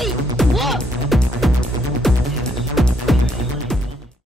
Hey!